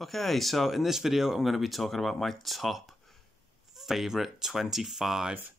Okay, so in this video, I'm going to be talking about my top favourite 25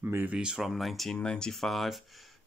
movies from 1995.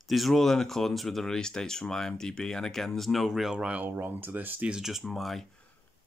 These are all in accordance with the release dates from IMDb, and again, there's no real right or wrong to this. These are just my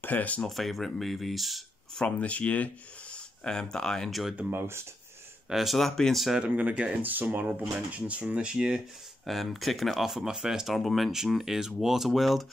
personal favourite movies from this year um, that I enjoyed the most. Uh, so that being said, I'm going to get into some honourable mentions from this year. Um, kicking it off with my first honourable mention is Waterworld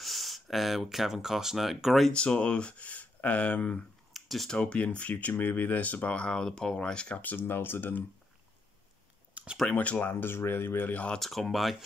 uh, with Kevin Costner. Great sort of um, dystopian future movie. This about how the polar ice caps have melted and it's pretty much land is really really hard to come by.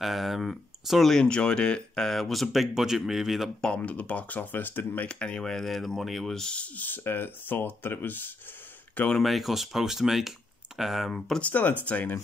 Um, thoroughly enjoyed it. Uh, was a big budget movie that bombed at the box office. Didn't make anywhere near the money it was uh, thought that it was going to make or supposed to make. Um, but it's still entertaining.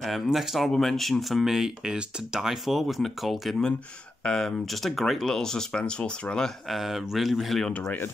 Um, next honorable mention for me is To Die For with Nicole Kidman. Um, just a great little suspenseful thriller. Uh, really, really underrated.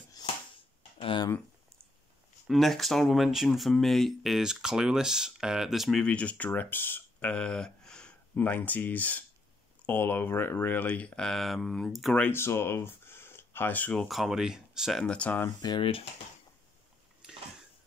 Um, next honorable mention for me is Clueless. Uh, this movie just drips uh, 90s all over it, really. Um, great sort of high school comedy set in the time period.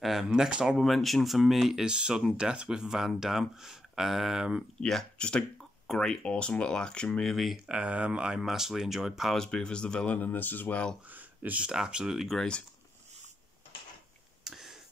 Um, next honorable mention for me is Sudden Death with Van Damme. Um, yeah, just a great, awesome little action movie. Um, I massively enjoyed Powers Boothe as the villain in this as well. It's just absolutely great.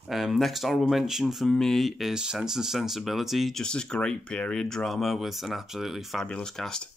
Um, next honorable mention for me is Sense and Sensibility. Just this great period drama with an absolutely fabulous cast.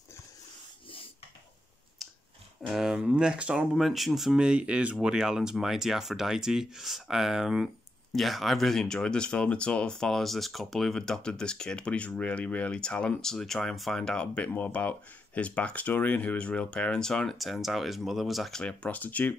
Um, next honorable mention for me is Woody Allen's Mighty Aphrodite. Um, yeah, I really enjoyed this film. It sort of follows this couple who've adopted this kid, but he's really, really talented. So they try and find out a bit more about his backstory and who his real parents are. And it turns out his mother was actually a prostitute.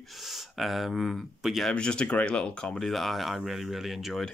Um, but yeah, it was just a great little comedy that I, I really, really enjoyed.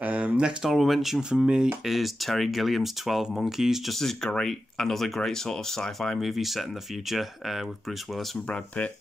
Um, next honorable mention for me is Terry Gilliam's Twelve Monkeys. Just as great, another great sort of sci-fi movie set in the future uh, with Bruce Willis and Brad Pitt.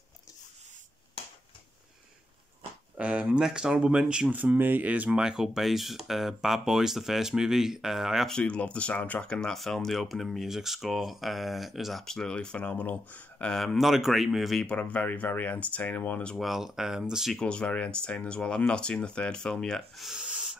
Um, next honorable mention for me is Michael Bay's uh, Bad Boys, the first movie. Uh, I absolutely love the soundtrack in that film. The opening music score uh, is absolutely phenomenal. Um, not a great movie, but a very, very entertaining one as well. Um, the sequel is very entertaining as well. I've not seen the third film yet,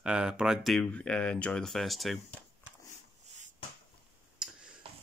uh, but I do uh, enjoy the first two.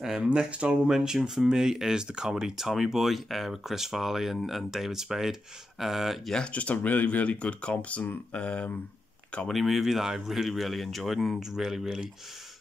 Um, next honorable mention for me is the comedy Tommy Boy uh, with Chris Farley and, and David Spade. Uh, yeah, just a really, really good, competent um, comedy movie that I really, really enjoyed and really, really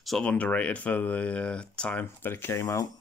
sort of underrated for the uh, time that it came out.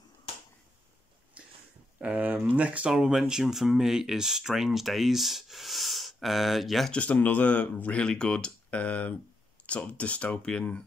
Um, next honorable mention for me is Strange Days. Uh, yeah, just another really good um, sort of dystopian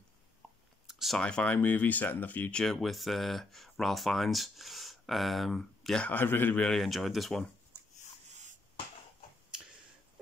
sci-fi movie set in the future with uh, Ralph Fiennes. Um, yeah, I really really enjoyed this one.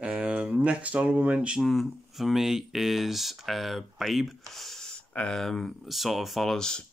Um, next honorable mention for me is uh, Babe. Um, sort of follows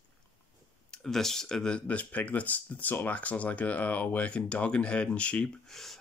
this uh, this pig that's, that sort of acts as like a, a working dog and herding sheep.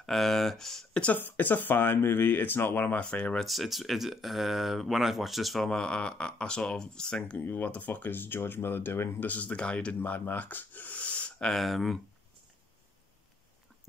Uh, it's a it's a fine movie. It's not one of my favorites. It's it. Uh, when I watch this film, I, I, I sort of think, what the fuck is George Miller doing? This is the guy who did Mad Max. Um,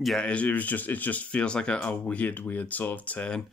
yeah, it, it was just it just feels like a, a weird weird sort of turn.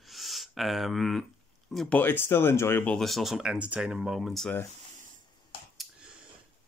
Um, but it's still enjoyable. There's still some entertaining moments there.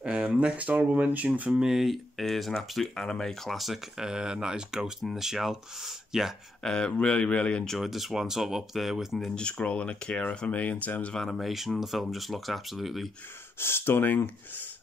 Um, next honorable mention for me is an absolute anime classic, uh, and that is Ghost in the Shell. Yeah, uh, really, really enjoyed this one. Sort of up there with Ninja Scroll and Akira for me in terms of animation. The film just looks absolutely stunning.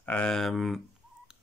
Um,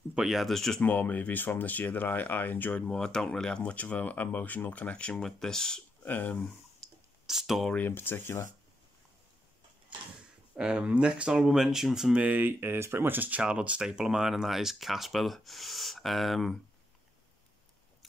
but yeah, there's just more movies from this year that I, I enjoyed more. I don't really have much of an emotional connection with this um, story in particular. Um, next honourable mention for me is pretty much a childhood staple of mine, and that is Casper. Um,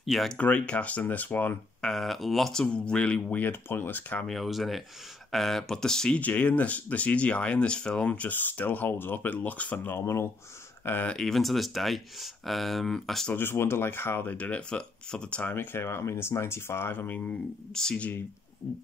yeah, great cast in this one. Uh, lots of really weird, pointless cameos in it. Uh, but the CG in this, the CGI in this film, just still holds up. It looks phenomenal, uh, even to this day. Um, I still just wonder like how they did it for for the time it came out. I mean, it's ninety five. I mean, CG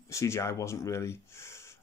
CGI wasn't really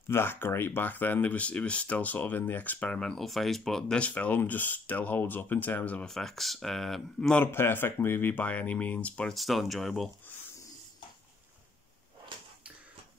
that great back then. It was it was still sort of in the experimental phase, but this film just still holds up in terms of effects. Uh, not a perfect movie by any means, but it's still enjoyable.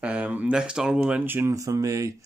Um, next honorable mention for me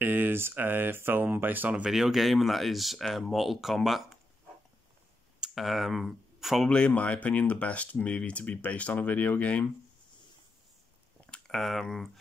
is a film based on a video game, and that is uh, Mortal Kombat. Um, probably, in my opinion, the best movie to be based on a video game. Um,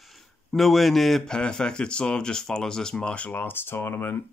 nowhere near perfect. It sort of just follows this martial arts tournament,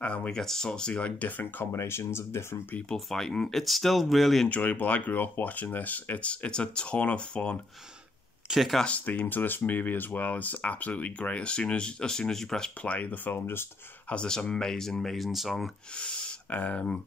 and we get to sort of see like different combinations of different people fighting. It's still really enjoyable. I grew up watching this. It's it's a ton of fun. Kick-ass theme to this movie as well. It's absolutely great. As soon as as soon as you press play, the film just has this amazing, amazing song. Um,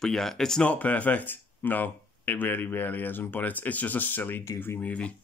but yeah, it's not perfect. No, it really, really isn't. But it's it's just a silly, goofy movie.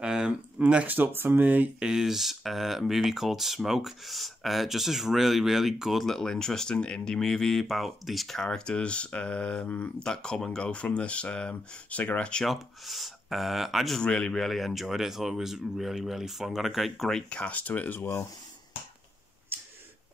Um, next up for me is uh, a movie called Smoke. Uh, just this really, really good little interesting indie movie about these characters um, that come and go from this um, cigarette shop. Uh, I just really, really enjoyed it. Thought it was really, really fun. Got a great, great cast to it as well.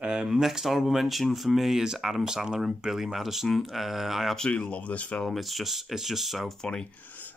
Um, next honorable mention for me is Adam Sandler and Billy Madison. Uh, I absolutely love this film. It's just, it's just so funny.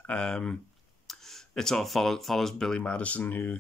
Um, it sort of follow, follows Billy Madison, who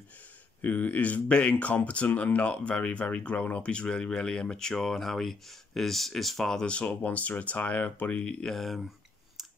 who is a bit incompetent and not very very grown up. He's really really immature, and how he his his father sort of wants to retire, but he um,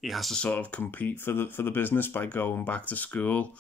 he has to sort of compete for the for the business by going back to school.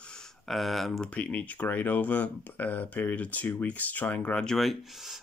Uh, and repeating each grade over a period of two weeks to try and graduate.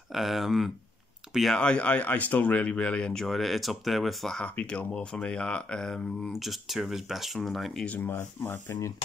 Um, but yeah, I, I, I still really, really enjoyed it. It's up there with Happy Gilmore for me. Uh, um, just two of his best from the 90s, in my, my opinion.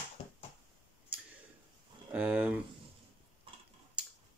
Um,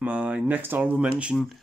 my next honorable mention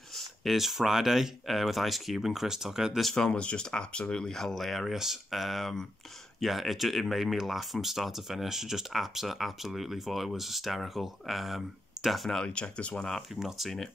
is Friday uh, with Ice Cube and Chris Tucker. This film was just absolutely hilarious. Um, yeah, it it made me laugh from start to finish. Just abso- absolutely thought it was hysterical. Um, definitely check this one out if you've not seen it.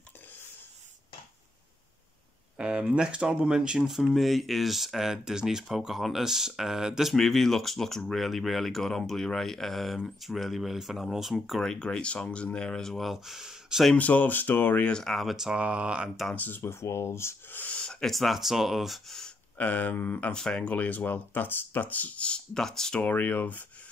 Um, next honorable mention for me is uh, Disney's Pocahontas. Uh, this movie looks looks really really good on Blu-ray. Um, it's really really phenomenal. Some great great songs in there as well. Same sort of story as Avatar and Dances with Wolves. It's that sort of um, and Ferngully as well. That's that's that story of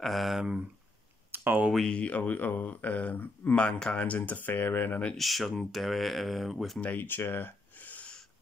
um, oh, we, oh, uh, mankind's interfering and it shouldn't do it uh, with nature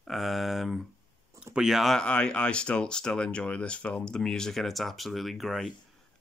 um, but yeah, I, I, I still still enjoy this film. The music in it's absolutely great.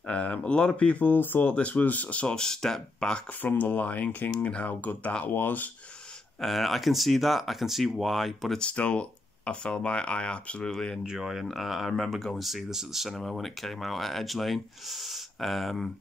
Um, a lot of people thought this was a sort of step back from The Lion King and how good that was. Uh, I can see that. I can see why, but it's still a film I, I absolutely enjoy. And I, I remember going to see this at the cinema when it came out at Edge Lane. Um,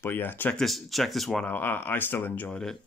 but yeah, check this check this one out. I, I still enjoyed it.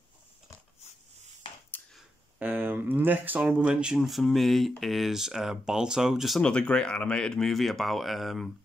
Um, next honorable mention for me is uh, Balto, just another great animated movie about um,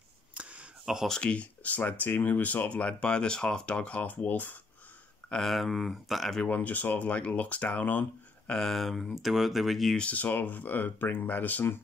a husky sled team who was sort of led by this half dog, half wolf um, that everyone just sort of like looks down on. Um, they were they were used to sort of uh, bring medicine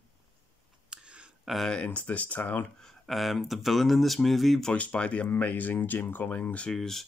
uh, into this town. Um, the villain in this movie, voiced by the amazing Jim Cummings, whose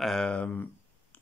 um,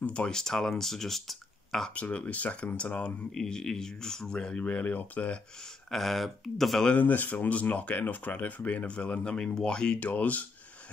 voice talents are just absolutely second to none. He's, he's just really, really up there. Uh, the villain in this film does not get enough credit for being a villain. I mean, what he does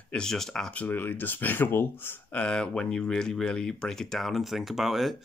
is just absolutely despicable uh, when you really, really break it down and think about it.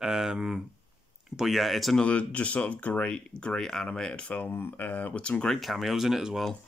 Um, but yeah, it's another just sort of great, great animated film uh, with some great cameos in it as well.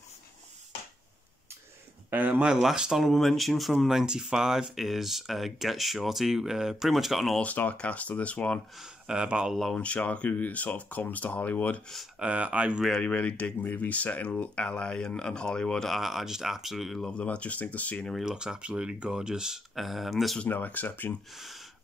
Uh, my last honourable mention from 95 is uh, Get Shorty. Uh, pretty much got an all star cast of this one uh, about a loan shark who sort of comes to Hollywood. Uh, I really, really dig movies set in LA and, and Hollywood. I, I just absolutely love them. I just think the scenery looks absolutely gorgeous. Um, this was no exception.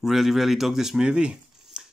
Really, really dug this movie.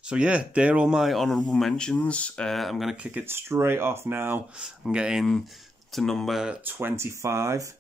So yeah, they're all my honourable mentions. Uh, I'm going to kick it straight off now and get in to number 25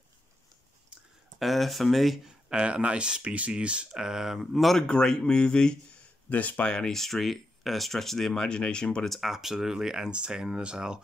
uh, for me, uh, and that is Species. Um, not a great movie, this by any street uh, stretch of the imagination, but it's absolutely entertaining as hell.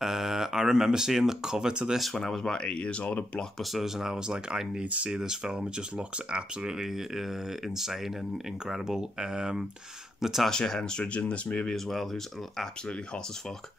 Uh, I remember seeing the cover to this when I was about eight years old at Blockbusters, and I was like, I need to see this film. It just looks absolutely uh, insane and incredible. Um, Natasha Henstridge in this movie as well, who's absolutely hot as fuck.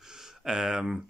Um,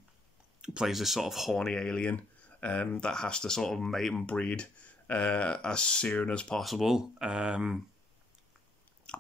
plays this sort of horny alien um, that has to sort of mate and breed uh, as soon as possible. Um,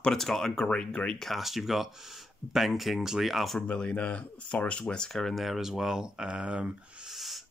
but it's got a great, great cast. You've got Ben Kingsley, Alfred Molina, Forest Whitaker in there as well. Um,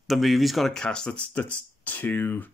the movie's got a cast that's that's too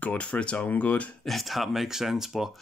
good for its own good, if that makes sense. But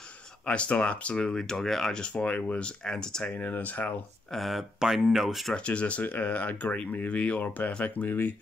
I still absolutely dug it. I just thought it was entertaining as hell. Uh, by no stretch is this a, a, great movie or a perfect movie.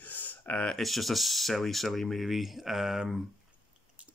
Uh, it's just a silly, silly movie um,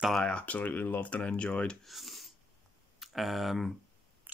that I absolutely loved and enjoyed. Um,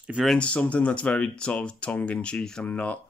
if you're into something that's very sort of tongue in cheek and not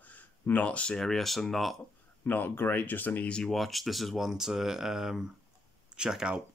not serious and not not great, just an easy watch, this is one to um, check out.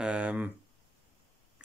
Um,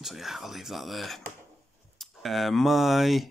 so yeah, I'll leave that there. Uh, my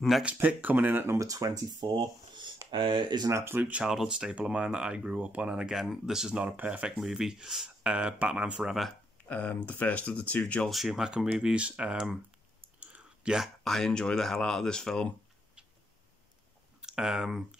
next pick coming in at number twenty four. Uh, is an absolute childhood staple of mine that I grew up on, and again, this is not a perfect movie. Uh, Batman Forever um, the first of the two Joel Schumacher movies. Um, yeah, I enjoy the hell out of this film. Um,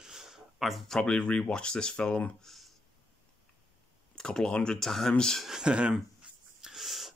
I've probably rewatched this film a couple of hundred times. Um,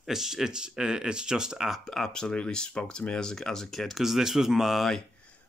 it's it's it's just absolutely spoke to me as a, as a kid because this was my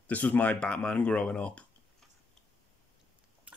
this was my Batman growing up.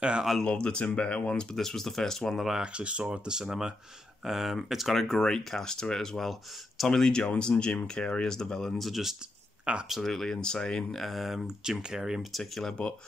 Uh, I love the Tim Burton ones, but this was the first one that I actually saw at the cinema, um, it's got a great cast to it as well. Tommy Lee Jones and Jim Carrey as the villains are just absolutely insane. Um, Jim Carrey in particular, but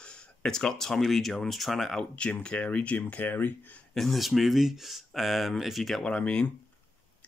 it's got Tommy Lee Jones trying to out Jim Carrey, Jim Carrey in this movie. Um, if you get what I mean,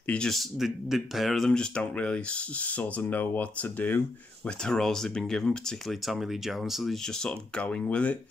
he just the the pair of them just don't really s- sort of know what to do with the roles they've been given, particularly Tommy Lee Jones. So he's just sort of going with it.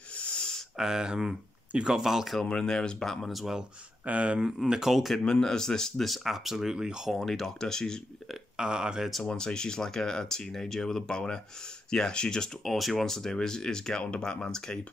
Um, you've got Val Kilmer in there as Batman as well. Um, Nicole Kidman as this this absolutely horny doctor. She's uh, I've heard someone say she's like a, a, teenager with a boner. Yeah, she just all she wants to do is is get under Batman's cape.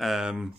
Um,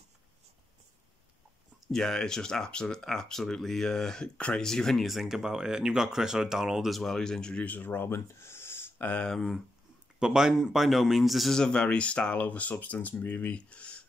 yeah, it's just absolutely absolutely uh, crazy when you think about it. And you've got Chris O'Donnell as well, who's introduced as Robin. Um, but by by no means, this is a very style over substance movie.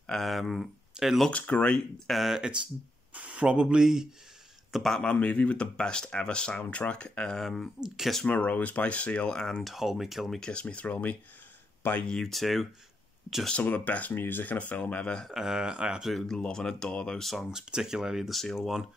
Um, it looks great. Uh, it's probably the Batman movie with the best ever soundtrack. Um, Kiss My Rose by Seal and Hold Me, Kill Me, Kiss Me, Thrill Me by U2. Just some of the best music in a film ever. Uh, I absolutely love and adore those songs, particularly the Seal one.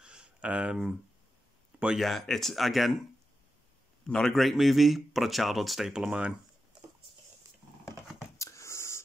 Um, but yeah, it's again not a great movie, but a childhood staple of mine.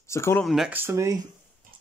So coming up next for me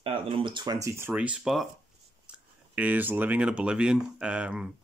at the number 23 spot is Living in Oblivion. Um,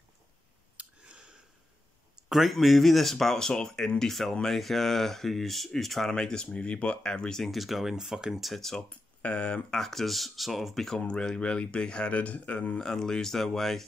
great movie. This about a sort of indie filmmaker who's who's trying to make this movie, but everything is going fucking tits up. Um, actors sort of become really, really big headed and, and lose their way.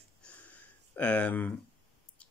Um,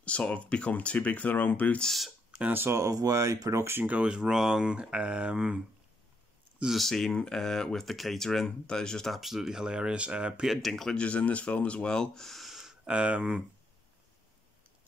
sort of become too big for their own boots in a sort of way. Production goes wrong. Um, there's a scene uh, with the catering that is just absolutely hilarious. Uh, Peter Dinklage is in this film as well, um,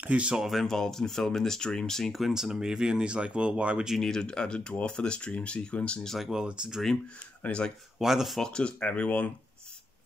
who's sort of involved in filming this dream sequence in a movie. And he's like, "Well, why would you need a, a dwarf for this dream sequence?" And he's like, "Well, it's a dream." And he's like, "Why the fuck does everyone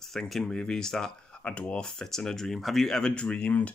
think in movies that a dwarf fits in a dream? Have you ever dreamed?"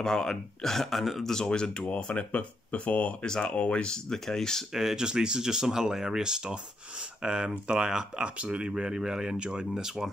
About a and there's always a dwarf in it but before is that always the case it just leads to just some hilarious stuff um, that i absolutely really really enjoyed in this one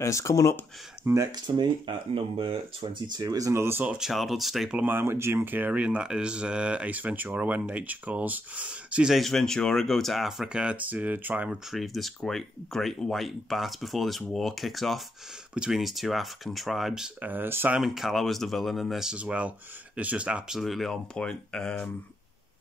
it's coming up next for me at number 22 is another sort of childhood staple of mine with Jim Carrey, and that is uh, Ace Ventura When Nature Calls. Sees Ace Ventura go to Africa to try and retrieve this great, great white bat before this war kicks off between these two African tribes. Uh, Simon Callow is the villain in this as well. It's just absolutely on point. Um,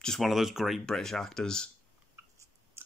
just one of those great British actors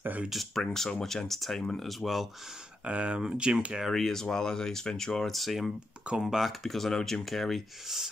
uh, who just bring so much entertainment as well. Um, Jim Carrey as well as Ace Ventura to see him come back because I know Jim Carrey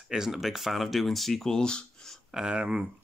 isn't a big fan of doing sequels. Um,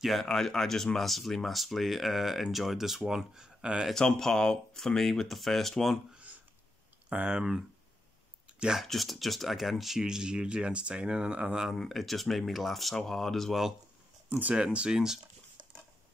yeah, I, I just massively, massively uh, enjoyed this one. Uh, it's on par for me with the first one. Um, yeah, just just again, hugely, hugely entertaining, and, and, and it just made me laugh so hard as well in certain scenes.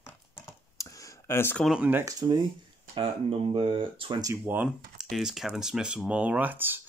Uh, it's coming up next for me at number 21 is Kevin Smith's Mallrats.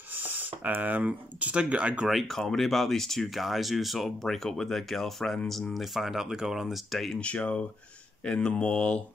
Um, just a, a, great comedy about these two guys who sort of break up with their girlfriends and they find out they're going on this dating show in the mall.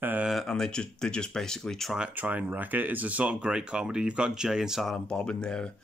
Uh, and they just they just basically try try and wreck it. It's a sort of great comedy. You've got Jay and Silent Bob in there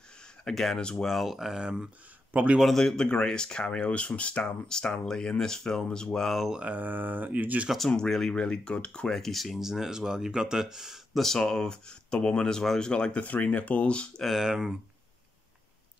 again as well. Um, probably one of the, the greatest cameos from Stan, Stan Lee in this film as well. Uh, you've just got some really, really good quirky scenes in it as well. You've got the the sort of the woman as well who's got like the three nipples. Um,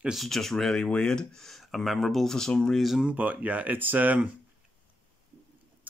it's just really weird and memorable for some reason. But yeah, it's um,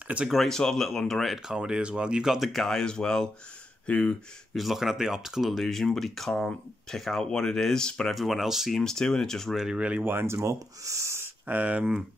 it's a great sort of little underrated comedy as well. You've got the guy as well who who's looking at the optical illusion, but he can't pick out what it is, but everyone else seems to, and it just really, really winds him up. Um,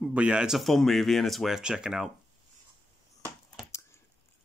but yeah, it's a fun movie and it's worth checking out.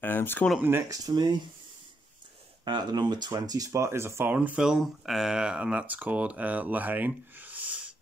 Um, it's coming up next for me. At the number 20 spot is a foreign film, uh, and that's called uh, La Haine.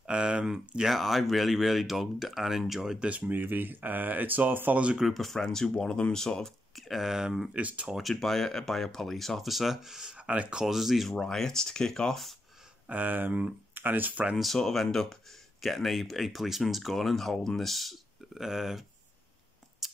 Um, yeah, I really, really dug and enjoyed this movie. Uh, it sort of follows a group of friends who one of them sort of um, is tortured by a, by a police officer, and it causes these riots to kick off. Um, and his friends sort of end up getting a, a policeman's gun and holding this uh,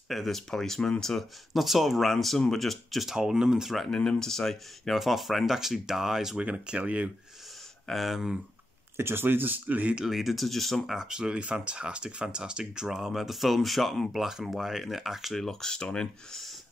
uh, this policeman to not sort of ransom, but just just holding him and threatening him to say, you know, if our friend actually dies, we're going to kill you. Um, it just leads lead, leaded to just some absolutely fantastic, fantastic drama. The film shot in black and white, and it actually looks stunning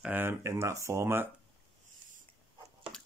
um, in that format.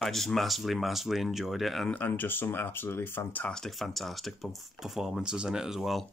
I just massively, massively enjoyed it, and, and just some absolutely fantastic, fantastic performances in it as well.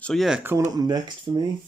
So yeah, coming up next for me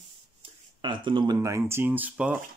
at the number 19 spot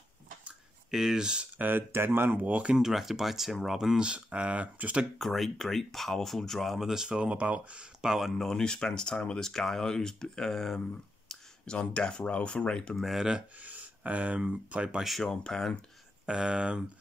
is uh, Dead Man Walking, directed by Tim Robbins. Uh, just a great, great, powerful drama. This film about about a nun who spends time with this guy who's um, who's on death row for rape and murder um, played by Sean Penn. Um,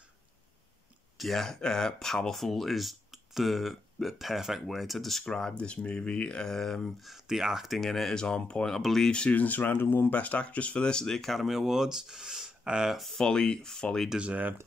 yeah, uh, powerful is the, perfect way to describe this movie. Um, the acting in it is on point. I believe Susan Sarandon won Best Actress for this at the Academy Awards. Uh, fully, fully deserved.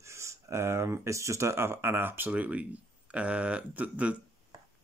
Um, it's just a, a, an absolutely uh, the, the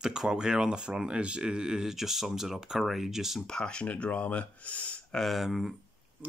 the quote here on the front is, is, is just sums it up: courageous and passionate drama. Um,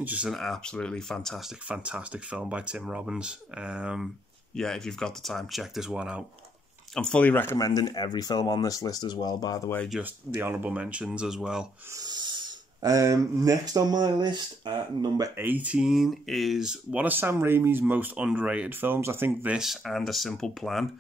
just an absolutely fantastic, fantastic film by Tim Robbins. Um, yeah, if you've got the time, check this one out. I'm fully recommending every film on this list as well, by the way, just the honourable mentions as well. Um, next on my list, at number 18, is one of Sam Raimi's most underrated films. I think this and A Simple Plan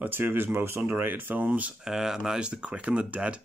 are two of his most underrated films, uh, and that is The Quick and the Dead.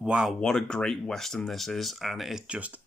Wow, what a great Western this is, and it just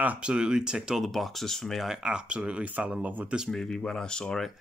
absolutely ticked all the boxes for me. I absolutely fell in love with this movie when I saw it.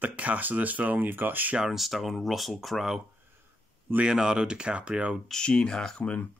The cast of this film, you've got Sharon Stone, Russell Crowe, Leonardo DiCaprio, Gene Hackman.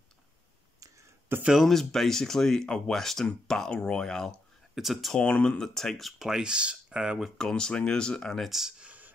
The film is basically a Western battle royale. It's a tournament that takes place uh, with gunslingers, and it's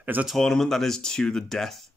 it's a tournament that is to the death.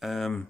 Um,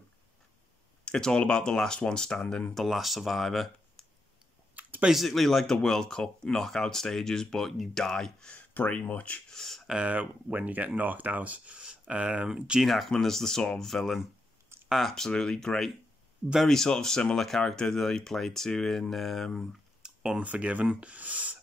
it's all about the last one standing, the last survivor. It's basically like the World Cup knockout stages, but you die pretty much uh, when you get knocked out. Um, Gene Hackman is the sort of villain. Absolutely great. Very sort of similar character that he played to in um, Unforgiven.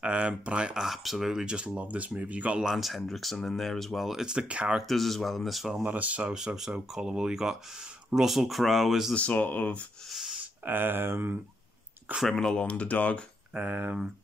Um, but I absolutely just love this movie. You got Lance Henriksen in there as well. It's the characters as well in this film that are so so so colourful. You got Russell Crowe as the sort of um, criminal underdog. Um,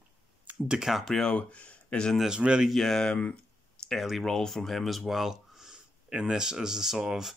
DiCaprio is in this really um, early role from him as well. In this as a sort of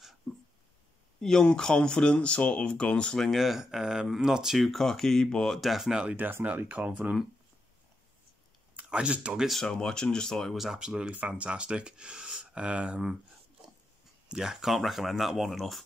young, confident sort of gunslinger. Um, not too cocky, but definitely, definitely confident. I just dug it so much and just thought it was absolutely fantastic. Um, yeah, can't recommend that one enough.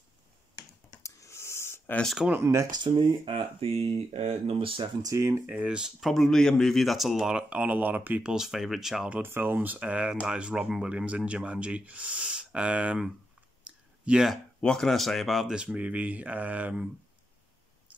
Uh, so coming up next for me at the uh, number seventeen is probably a movie that's a lot of, on a lot of people's favorite childhood films, uh, and that is Robin Williams in Jumanji. Um, yeah, what can I say about this movie? Um,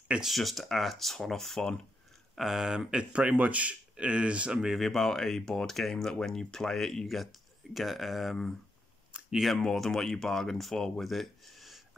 it's just a ton of fun. Um, it pretty much is a movie about a board game that when you play it, you get get um, you get more than what you bargained for with it.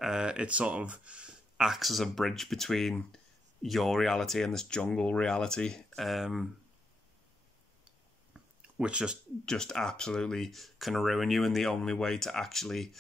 Uh, it sort of acts as a bridge between your reality and this jungle reality, um, which just just absolutely can ruin you. And the only way to actually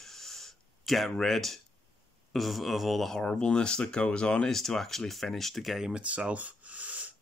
get rid of, of all the horribleness that goes on is to actually finish the game itself.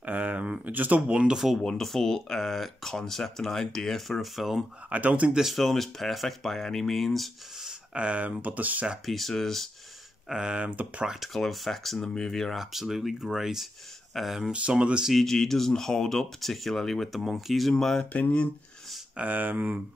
Um, just a wonderful, wonderful uh, concept and idea for a film. I don't think this film is perfect by any means, um, but the set pieces, um, the practical effects in the movie are absolutely great. Um, some of the CG doesn't hold up, particularly with the monkeys, in my opinion. Um,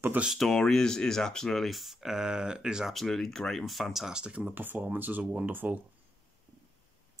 but the story is is absolutely uh, is absolutely great and fantastic, and the performances are wonderful.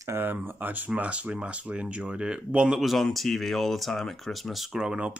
Um, I just massively, massively enjoyed it. One that was on TV all the time at Christmas growing up.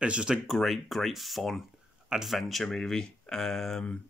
It's just a great, great fun adventure movie um,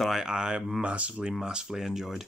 that I, I massively, massively enjoyed.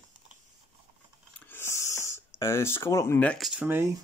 Uh, it's coming up next for me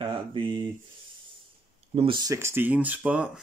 at the number 16 spot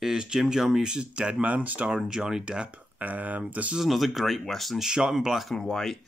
is Jim Jarmusch's Dead Man starring Johnny Depp. Um, this is another great western shot in black and white.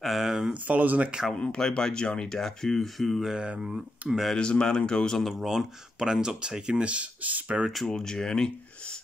Um, follows an accountant played by Johnny Depp who who um, murders a man and goes on the run, but ends up taking this spiritual journey.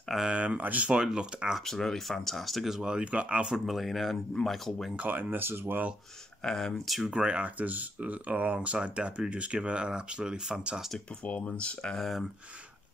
Um, I just thought it looked absolutely fantastic as well. You've got Alfred Molina and Michael Wincott in this as well. Um, two great actors uh, alongside Depp who just give an absolutely fantastic performance. Um,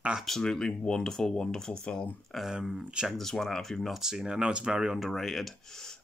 absolutely wonderful, wonderful film. Um, check this one out if you've not seen it. I know it's very underrated.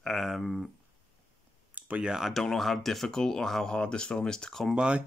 Um, but yeah, I don't know how difficult or how hard this film is to come by,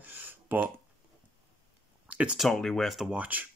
but it's totally worth the watch.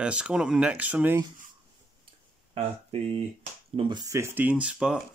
Uh, so coming up next for me at the number 15 spot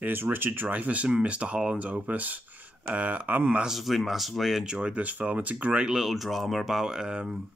is Richard Dreyfuss in Mr. Holland's Opus. Uh, I massively, massively enjoyed this film. It's a great little drama about um,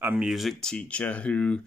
a music teacher who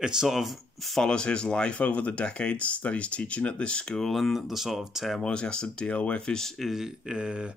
it sort of follows his life over the decades that he's teaching at this school and the sort of turmoils he has to deal with. Is is uh,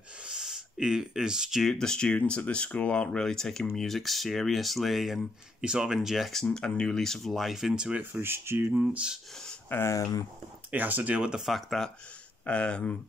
is stu- the students at this school aren't really taking music seriously, and he sort of injects a new lease of life into it for his students. Um, he has to deal with the fact that um,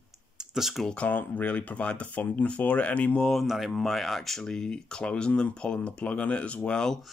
the school can't really provide the funding for it anymore, and that it might actually close and them pulling the plug on it as well.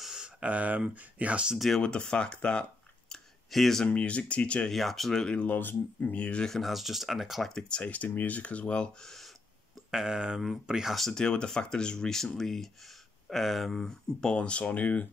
Um, he has to deal with the fact that he is a music teacher. He absolutely loves music and has just an eclectic taste in music as well. Um, but he has to deal with the fact that his recently um, born son, who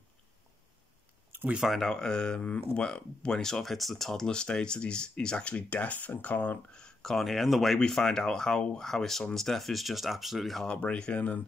we find out um, when he sort of hits the toddler stage, that he's he's actually deaf and can't can't hear. And the way we find out how how his son's deaf is just absolutely heartbreaking. And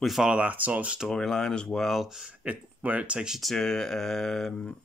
we follow that sort of storyline as well. It where it takes you to um,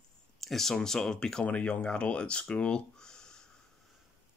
his son sort of becoming a young adult at school.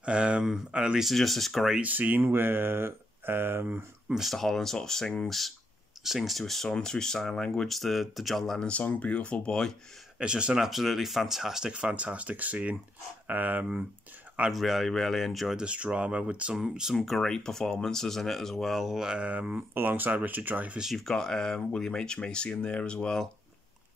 Um, and at least it's just this great scene where um, Mr. Holland sort of sings sings to his son through sign language the the John Lennon song "Beautiful Boy." It's just an absolutely fantastic, fantastic scene. Um, I really, really enjoyed this drama with some some great performances in it as well. Um, alongside Richard Dreyfuss, you've got um, William H Macy in there as well.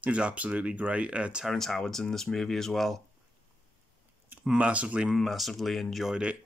He was absolutely great. Uh, Terrence Howard's in this movie as well. Massively, massively enjoyed it.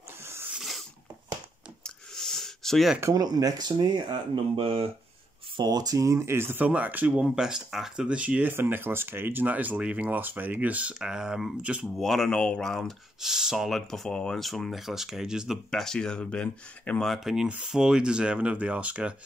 So yeah, coming up next for me at number 14 is the film that actually won Best Actor this year for Nicolas Cage, and that is Leaving Las Vegas. Um, just what an all round solid performance from Nicolas Cage. Is the best he's ever been, in my opinion. Fully deserving of the Oscar.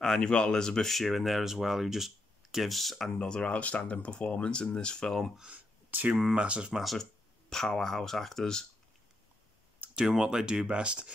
And you've got Elizabeth Shue in there as well, who just gives another outstanding performance in this film. Two massive, massive powerhouse actors doing what they do best.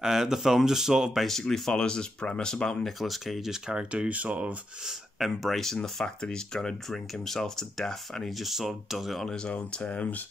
Uh, the film just sort of basically follows this premise about Nicolas Cage's character who sort of embracing the fact that he's going to drink himself to death and he just sort of does it on his own terms.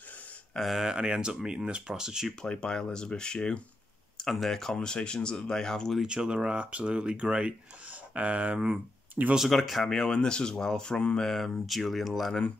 uh, and he ends up meeting this prostitute played by Elizabeth Shue, and their conversations that they have with each other are absolutely great. Um, you've also got a cameo in this as well from um, Julian Lennon,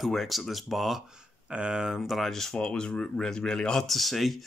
who works at this bar. Um, that I just thought was really, really odd to see.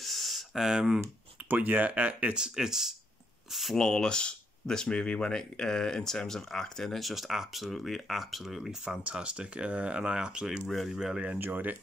Um, but yeah, it's it's flawless this movie when it uh, in terms of acting. It's just absolutely absolutely fantastic uh, and i absolutely really really enjoyed it.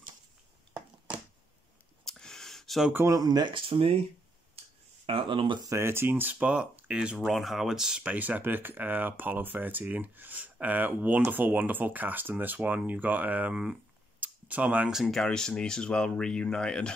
So coming up next for me at the number 13 spot is ron howard's space epic uh, apollo 13 uh, wonderful wonderful cast in this one. You've got um, tom hanks and gary sinise as well reunited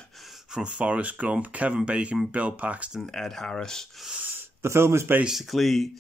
from forrest gump kevin bacon bill paxton ed harris the film is basically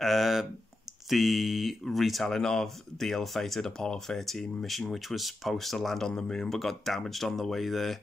uh, the retelling of the ill-fated Apollo 13 mission, which was supposed to land on the moon but got damaged on the way there,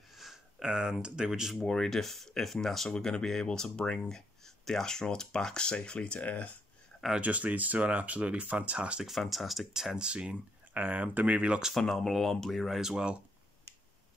and they were just worried if if NASA were going to be able to bring the astronauts back safely to Earth. And it just leads to an absolutely fantastic, fantastic tense scene. Um, the movie looks phenomenal on Blu-ray as well.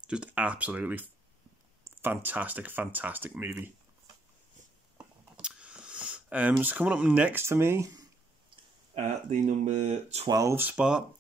Just absolutely fantastic, fantastic movie. Um, so coming up next for me at the number 12 spot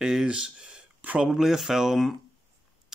is probably a film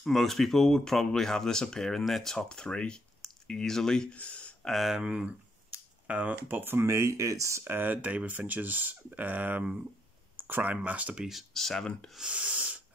most people would probably have this appear in their top three easily. Um, uh, but for me, it's uh, David Fincher's um, crime masterpiece, Seven.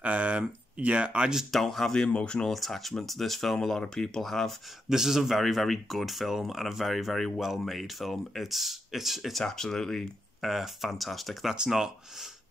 Um, yeah, I just don't have the emotional attachment to this film a lot of people have. This is a very, very good film and a very, very well made film. It's it's it's absolutely uh, fantastic. That's not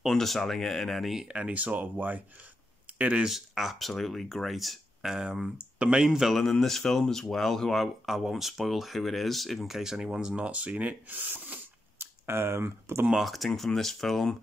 underselling it in any any sort of way. It is absolutely great. Um, the main villain in this film as well, who I I won't spoil who it is, in case anyone's not seen it. Um, but the marketing from this film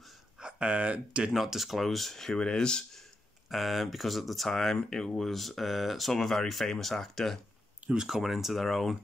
uh, did not disclose who it is um, because at the time it was uh, sort of a very famous actor who was coming into their own.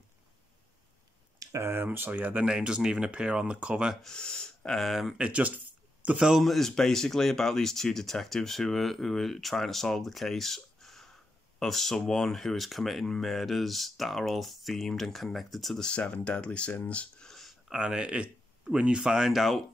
Um, so yeah, the name doesn't even appear on the cover. Um, it just the film is basically about these two detectives who are who are trying to solve the case of someone who is committing murders that are all themed and connected to the seven deadly sins. And it, it when you find out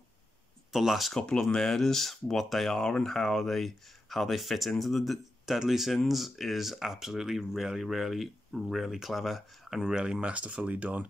the last couple of murders, what they are and how they how they fit into the d- deadly sins is absolutely really, really, really clever and really masterfully done.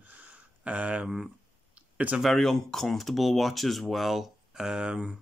Um, it's a very uncomfortable watch as well. Um,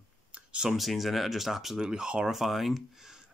some scenes in it are just absolutely horrifying.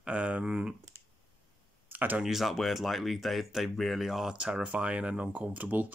Um, I don't use that word lightly. They they really are terrifying and uncomfortable.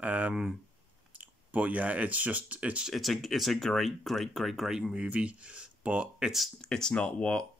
Um, but yeah, it's just it's it's a it's a great great great great movie, but it's it's not what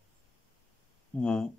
well,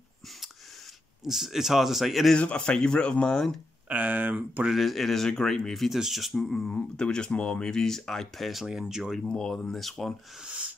it's, it's hard to say. It is a favourite of mine, um, but it is it is a great movie. There's just there were just more movies I personally enjoyed more than this one.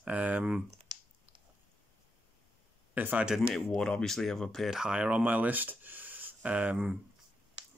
Um, if I didn't, it would obviously have appeared higher on my list. Um,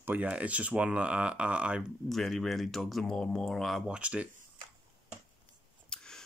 but yeah, it's just one that I, I, I really, really dug the more and more I watched it.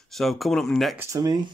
So coming up next to me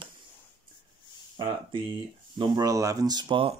at the number 11 spot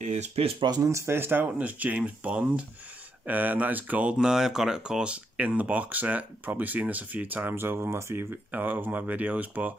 is Pierce Brosnan's first outing as James Bond. Uh, and that is Goldeneye. I've got it, of course, in the box set. Probably seen this a few times over my few uh, over my videos, but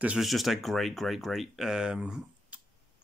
this was just a great, great, great um,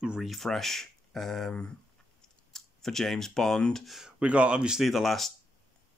refresh um, for James Bond. We got obviously the last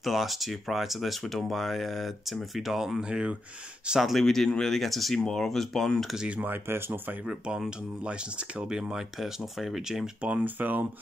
the last two prior to this were done by uh, Timothy Dalton, who sadly we didn't really get to see more of as Bond because he's my personal favourite Bond and License to Kill being my personal favourite James Bond film.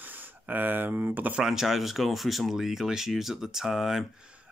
Um, but the franchise was going through some legal issues at the time,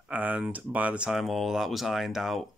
and by the time all that was ironed out,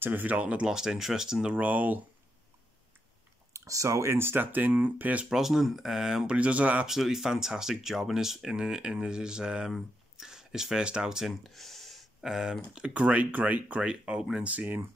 Timothy Dalton had lost interest in the role. So in stepped in Pierce Brosnan, um, but he does an absolutely fantastic job in his in in his um, his first outing. Um, a great, great, great opening scene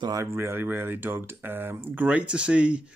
that I really, really dug. Um, great to see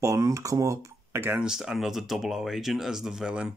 Bond come up against another double O agent as the villain.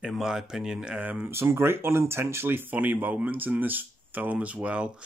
In my opinion, um, some great unintentionally funny moments in this film as well.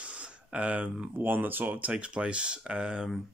Um, one that sort of takes place um,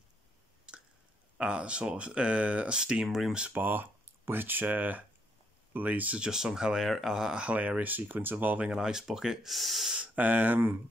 at sort of uh, a steam room spa, which uh, leads to just some hilar- uh, hilarious sequence involving an ice bucket. Um,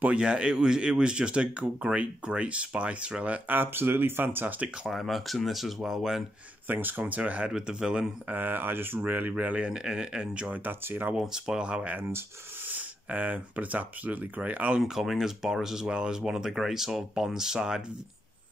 but yeah, it was it was just a great, great spy thriller. Absolutely fantastic climax in this as well. When things come to a head with the villain, uh, I just really, really en- en- enjoyed that scene. I won't spoil how it ends, uh, but it's absolutely great. Alan Cumming as Boris as well as one of the great sort of Bond side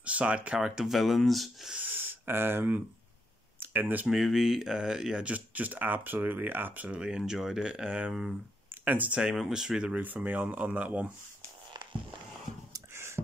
side character villains. Um, in this movie. Uh, yeah, just just absolutely, absolutely enjoyed it. Um, entertainment was through the roof for me on on that one.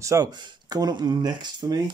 So coming up next for me,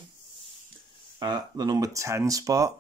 at the number ten spot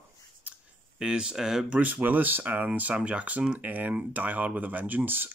is uh, Bruce Willis and Sam Jackson in Die Hard with a Vengeance.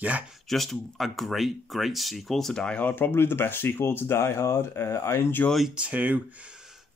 Yeah, just a great, great sequel to Die Hard. Probably the best sequel to Die Hard. Uh, I enjoy two.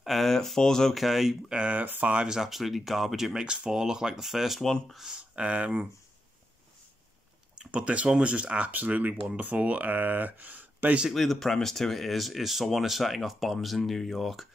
Uh, four's okay. Uh, five is absolutely garbage. It makes four look like the first one. Um, but this one was just absolutely wonderful. Uh, basically, the premise to it is is someone is setting off bombs in New York,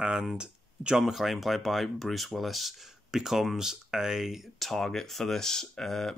and John McClane, played by Bruce Willis, becomes a target for this uh,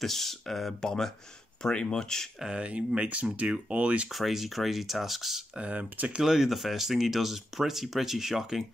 this uh, bomber pretty much. Uh, he makes him do all these crazy, crazy tasks. Um, particularly the first thing he does is pretty, pretty shocking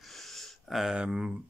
um,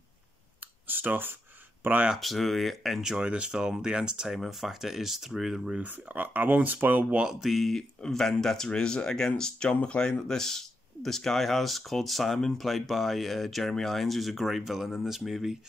stuff. But I absolutely enjoy this film. The entertainment factor is through the roof. I, won't spoil what the vendetta is against John McClane that this this guy has called Simon, played by uh, Jeremy Irons, who's a great villain in this movie.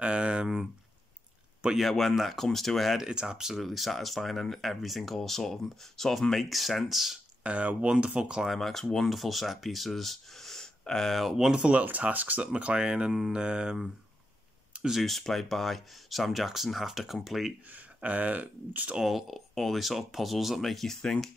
Um, but yeah, when that comes to a head, it's absolutely satisfying, and everything all sort of sort of makes sense. Uh, wonderful climax, wonderful set pieces, uh, wonderful little tasks that McClane and um, Zeus, played by Sam Jackson, have to complete. Uh, just all all these sort of puzzles that make you think.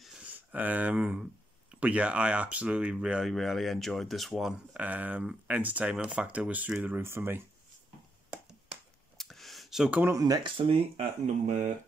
Um, but yeah, I absolutely really really enjoyed this one. Um, entertainment factor was through the roof for me. So coming up next for me at number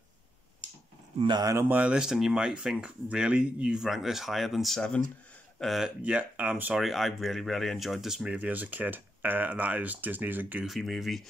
nine on my list, and you might think, really, you've ranked this higher than seven. Uh, yeah, I'm sorry. I really, really enjoyed this movie as a kid, uh, and that is Disney's A Goofy movie.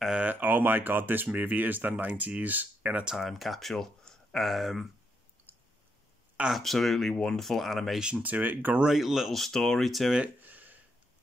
Uh, oh my god, this movie is the 90s in a time capsule. Um, absolutely wonderful animation to it, great little story to it.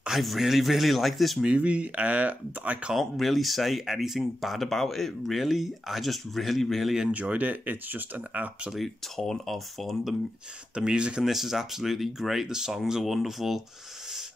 I really, really like this movie. Uh, I can't really say anything bad about it, really. I just really, really enjoyed it. It's just an absolute ton of fun. The, the music in this is absolutely great. The songs are wonderful.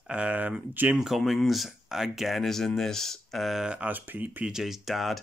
Um, Jim Cummings, again, is in this uh, as PJ's dad.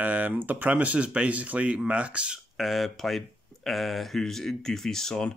Um, the premise is basically Max, uh, played uh, who's Goofy's son.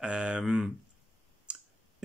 Um,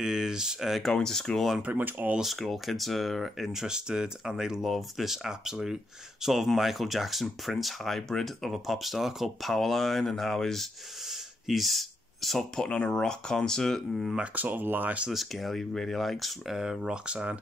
is uh, going to school, and pretty much all the school kids are interested and they love this absolute sort of Michael Jackson Prince hybrid of a pop star called Powerline, and how is he's sort of putting on a rock concert, and Max sort of lies to this girl he really likes, uh, Roxanne,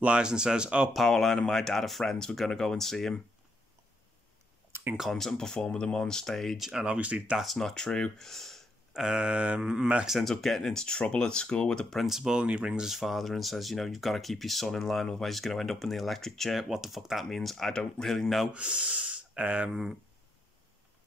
lies and says, "Oh, Powerline and my dad are friends. We're gonna go and see him." In concert and perform with him on stage, and obviously that's not true um, Max ends up getting into trouble at school with the principal, and he rings his father and says, "You know, you've got to keep your son in line, otherwise he's going to end up in the electric chair." What the fuck that means, I don't really know. Um,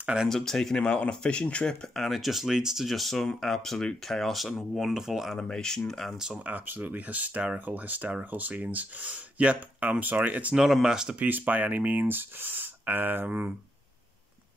and ends up taking him out on a fishing trip, and it just leads to just some absolute chaos and wonderful animation and some absolutely hysterical, hysterical scenes. Yep, I'm sorry, it's not a masterpiece by any means. Um,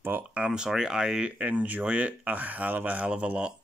but I'm sorry, I enjoy it a hell of a hell of a lot.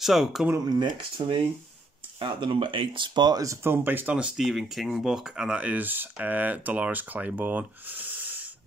So, coming up next for me at the number eight spot is a film based on a Stephen King book, and that is uh, Dolores Claiborne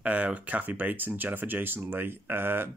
uh, with Kathy Bates and Jennifer Jason Leigh. Uh,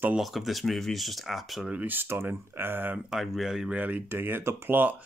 the look of this movie is just absolutely stunning. Um, I really, really dig it. The plot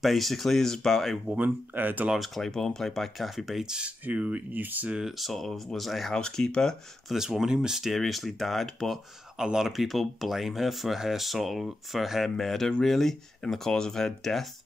basically is about a woman, uh, Dolores Claiborne, played by Kathy Bates, who used to sort of was a housekeeper for this woman who mysteriously died, but a lot of people blame her for her sort of for her murder really in the cause of her death.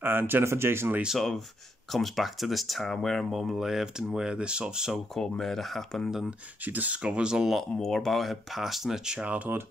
And Jennifer Jason Leigh sort of comes back to this town where her mum lived and where this sort of so called murder happened and she discovers a lot more about her past and her childhood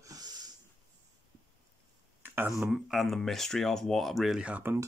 and the and the mystery of what really happened.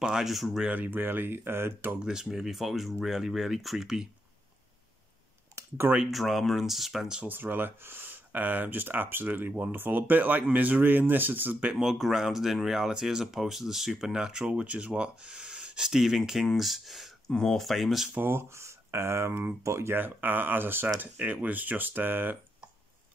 But I just really, really uh, dug this movie. Thought it was really, really creepy. Great drama and suspenseful thriller. Um, just absolutely wonderful. A bit like Misery in this, it's a bit more grounded in reality as opposed to the supernatural, which is what Stephen King's more famous for. Um, but yeah, as I said, it was just uh,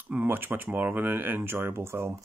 much, much more of an enjoyable film.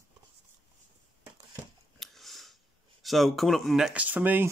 So coming up next for me,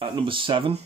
at number seven,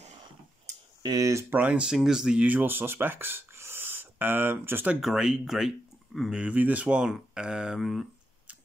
is Bryan Singer's The Usual Suspects. Um, just a great, great movie. This one, um,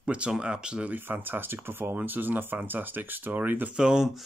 with some absolutely fantastic performances and a fantastic story. The film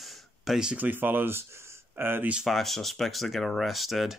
basically follows uh, these five suspects that get arrested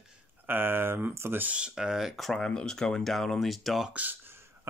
um, for this uh, crime that was going down on these docks.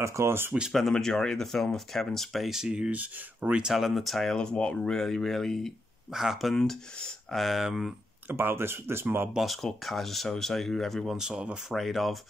And of course, we spend the majority of the film with Kevin Spacey, who's retelling the tale of what really, really happened. Um, about this this mob boss called Keyser Söze, who everyone's sort of afraid of.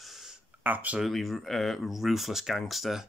Absolutely uh, ruthless gangster,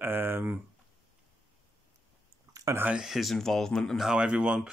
um, and his involvement and how everyone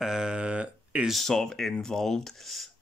uh, is sort of involved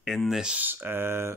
in this uh,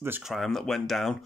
this crime that went down.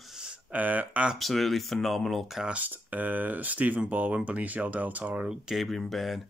Uh, absolutely phenomenal cast. Uh, Stephen Baldwin, Benicio del Toro, Gabriel Byrne,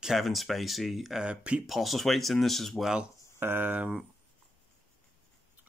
Kevin Spacey, uh, Pete Postlethwaite's in this as well. Um,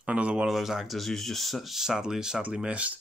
another one of those actors who's just sadly, sadly missed.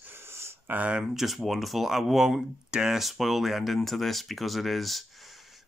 Um, just wonderful. I won't dare spoil the ending to this because it is.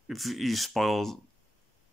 If you spoil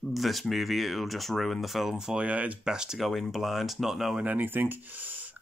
this movie, it'll just ruin the film for you. It's best to go in blind, not knowing anything.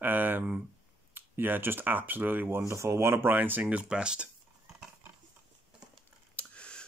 Um, yeah, just absolutely wonderful. One of Bryan Singer's best.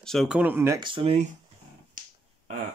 So coming up next for me, uh,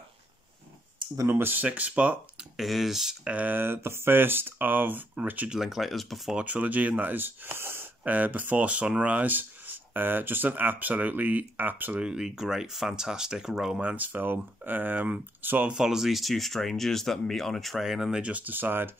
the number six spot is uh, the first of Richard Linklater's Before trilogy, and that is uh, Before Sunrise. Uh, just an absolutely, absolutely great, fantastic romance film. Um, sort of follows these two strangers that meet on a train, and they just decide,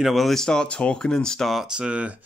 you know, well, they start talking and start to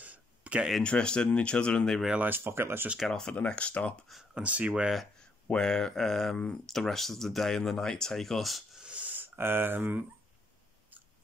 get interested in each other, and they realize, fuck it, let's just get off at the next stop and see where where um, the rest of the day and the night take us. Um,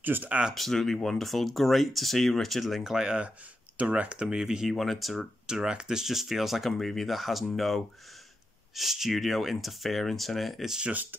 just absolutely wonderful. Great to see Richard Linklater direct the movie he wanted to direct. This just feels like a movie that has no studio interference in it. It's just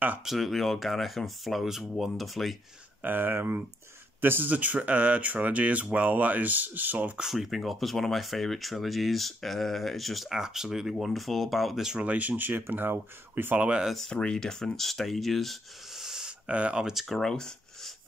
absolutely organic and flows wonderfully. Um, this is a tr- uh, trilogy as well that is sort of creeping up as one of my favorite trilogies. Uh, it's just absolutely wonderful about this relationship and how we follow it at three different stages uh, of its growth.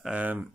Um,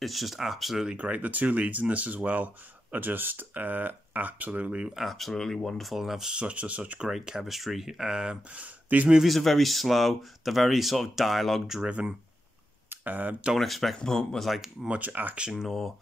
it's just absolutely great. The two leads in this as well are just uh, absolutely, absolutely wonderful and have such a such great chemistry. Um, these movies are very slow. They're very sort of dialogue driven uh, don't expect was like much action or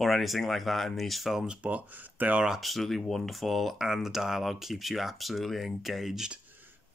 or anything like that in these films, but they are absolutely wonderful, and the dialogue keeps you absolutely engaged,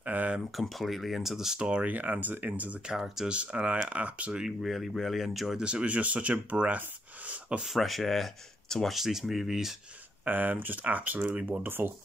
um, completely into the story and into the characters. And I absolutely, really, really enjoyed this. It was just such a breath of fresh air to watch these movies. Um, just absolutely wonderful.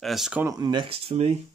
Uh, so coming up next for me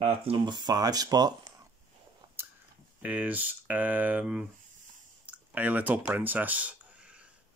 at the number five spot is um, A Little Princess.